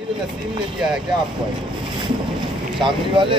तो नसीम ने दिया है क्या आपको शामली वाले?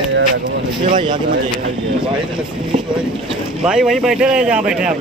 ये भाई आगे मत जाइए। वाहिद नसीम ही तो है। भाई वहीं बैठे रहे जहाँ बैठे हैं आप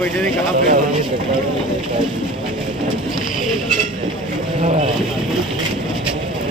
बैठे नहीं कहाँ पे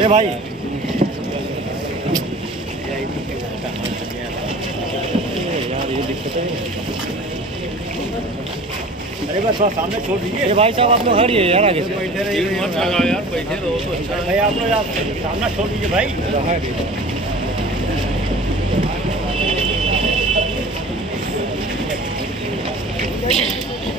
ये भाई। यार ये दिक्कत है। अरे बस सामने छोड़ दीजिए। ये भाई साहब आप लोग हटिए यार आगे से। बैठे रहिए। मत लगाओ यार बैठे रहो तो अच्छा भाई आप लोग आप सामना छोड़ दीजिए भाई।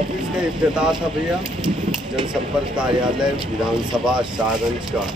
ऑफ़िस का इफ्तिताह था भैया जनसंपर्क कार्यालय विधानसभा शाहगंज का।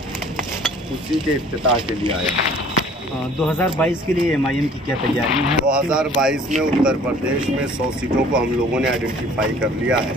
उसी के इफ्तिताह के लिए आया। दो हज़ार बाईस के लिए एमआईएम की क्या तैयारी है? 2022 में उत्तर प्रदेश में 100 सीटों को हम लोगों ने आइडेंटिफाई कर लिया है।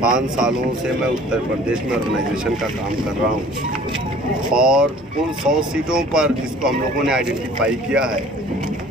पाँच सालों से मैं उत्तर प्रदेश में ऑर्गेनाइजेशन का काम कर रहा हूँ। और उन 100 सीटों पर जिसको हम लोगों ने आइडेंटिफाई किया है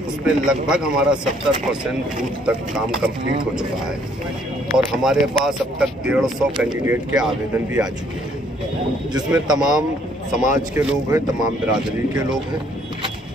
उस पर लगभग हमारा 70 परसेंट बूथ तक काम कंप्लीट हो चुका है। और हमारे पास अब तक डेढ़ सौ कैंडिडेट के आवेदन भी आ चुके हैं, जिसमें तमाम समाज के लोग हैं, तमाम बिरादरी के लोग हैं।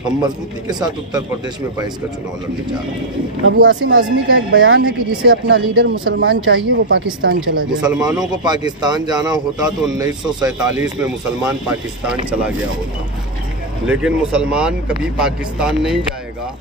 हम मजबूती के साथ उत्तर प्रदेश में बाईस का चुनाव लड़ने जा रहे हैं। अबू आसिम आजमी का एक बयान है कि जिसे अपना लीडर मुसलमान चाहिए वो पाकिस्तान चला जाए मुसलमानों को पाकिस्तान जाना होता तो उन्नीस में मुसलमान पाकिस्तान चला गया होता। लेकिन मुसलमान कभी पाकिस्तान नहीं जाएगा।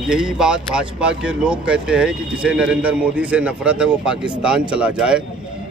यही बात भाजपा के लोग कहते हैं कि जिसे नरेंद्र मोदी से नफरत है वो पाकिस्तान चला जाए।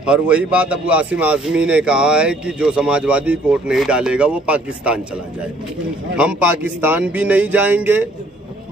और वही बात अबू आसिम आजमी ने कहा है कि जो समाजवादी वोट नहीं डालेगा, वो पाकिस्तान चला जाए हम पाकिस्तान भी नहीं जाएँगे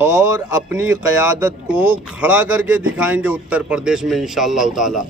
और अपनी क़्यादत को खड़ा करके दिखाएँगे उत्तर प्रदेश में इन ताला।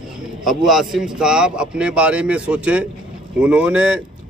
अबू आसिम साहब अपने बारे में सोचें। उन्होंने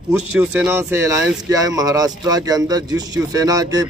उस शिवसेना से अलायंस किया है, महाराष्ट्र के अंदर जिस शिवसेना के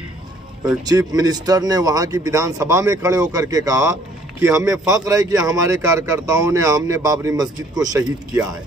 चीफ मिनिस्टर ने वहाँ की विधानसभा में खड़े होकर के कहा कि हमें फ़ख्र है कि हमारे कार्यकर्ताओं ने हमने बाबरी मस्जिद को शहीद किया है।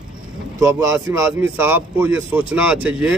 तो अब आसिम आजमी साहब को ये सोचना चाहिए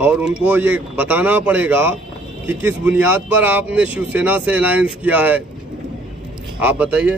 और उनको ये बताना पड़ेगा कि किस बुनियाद पर आपने शिवसेना से अलायंस किया है। आप बताइए।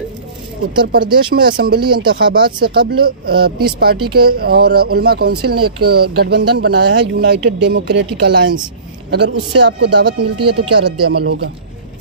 उत्तर प्रदेश में असम्बली इंतबात से कबल पीस पार्टी के और उलमा काउंसिल ने एक गठबंधन बनाया है, यूनाइटेड डेमोक्रेटिक अलायंस अगर उससे आपको दावत मिलती है तो क्या रद्द अमल होगा?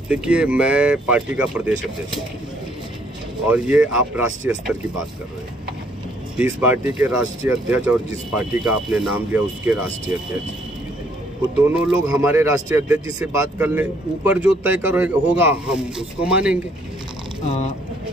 देखिए मैं पार्टी का प्रदेश अध्यक्ष हूँ और ये आप राष्ट्रीय स्तर की बात कर रहे हैं। जिस पार्टी के राष्ट्रीय अध्यक्ष और जिस पार्टी का आपने नाम लिया उसके राष्ट्रीय अध्यक्ष। वो दोनों लोग हमारे राष्ट्रीय अध्यक्ष जी से बात कर लें। ऊपर जो तय कर होगा हम उसको मानेंगे।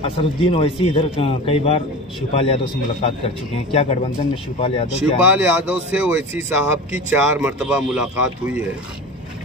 असरुद्दीन ओवैसी इधर कई बार शिवपाल यादव से मुलाकात कर चुके हैं। क्या गठबंधन में शिवपाल यादव शिवपाल यादव से ओवैसी साहब की चार मरतबा मुलाकात हुई है।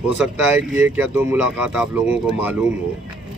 हो सकता है कि एक या दो मुलाकात आप लोगों को मालूम हो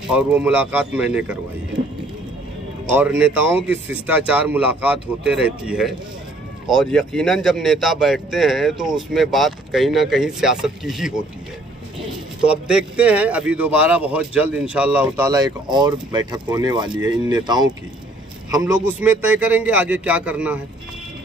और वो मुलाकात मैंने करवाई है। और नेताओं की शिष्टाचार मुलाकात होते रहती है और यकीनन जब नेता बैठते हैं तो उसमें बात कहीं ना कहीं सियासत की ही होती है। तो अब देखते हैं, अभी दोबारा बहुत जल्द इन ताला एक और बैठक होने वाली है इन नेताओं की। हम लोग उसमें तय करेंगे आगे क्या करना है।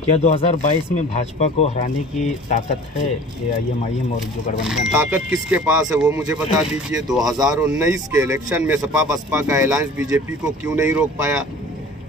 क्या 2022 में भाजपा को हराने की ताकत है आई एम आई एम और जो गठबंधन? ताकत किसके पास है वो मुझे बता दीजिए। 2019 के इलेक्शन में सपा बसपा का अलायंस बीजेपी को क्यों नहीं रोक पाया?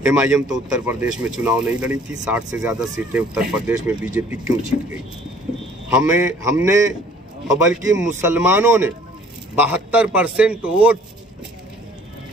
एमआईएम तो उत्तर प्रदेश में चुनाव नहीं लड़ी थी। 60 से ज़्यादा सीटें उत्तर प्रदेश में बीजेपी क्यों जीत गई? हमें, हमने, और बल्कि मुसलमानों ने बहत्तर परसेंट वोट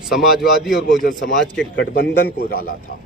समाजवादी और बहुजन समाज के गठबंधन को डाला था।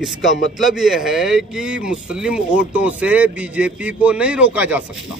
इसका मतलब ये है कि मुस्लिम वोटों से बीजेपी को नहीं रोका जा सकता।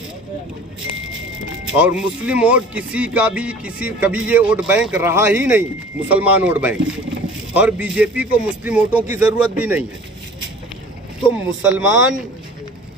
और मुस्लिम वोट किसी का भी, किसी, कभी ये वोट बैंक रहा ही नहीं, मुसलमान वोट बैंक। और बीजेपी को मुस्लिम वोटों की ज़रूरत भी नहीं है। तो मुसलमान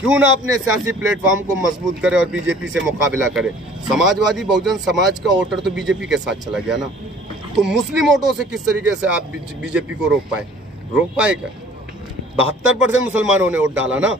क्यों ना अपने सियासी प्लेटफॉर्म को मज़बूत करे और बीजेपी से मुकाबला करे? समाजवादी बहुजन समाज का वोटर तो बीजेपी के साथ चला गया ना। तो मुस्लिम वोटों से किस तरीके से आप बीजेपी को रोक पाए? रोक पाए क्या? बहत्तर परसेंट मुसलमानों ने वोट डाला ना।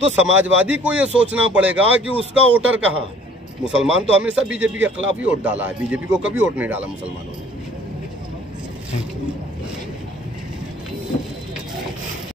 तो समाजवादी को ये सोचना पड़ेगा कि उसका वोटर कहाँ? मुसलमान तो हमेशा बीजेपी के खिलाफ ही वोट डाला है। बीजेपी को कभी वोट नहीं डाला मुसलमानों ने।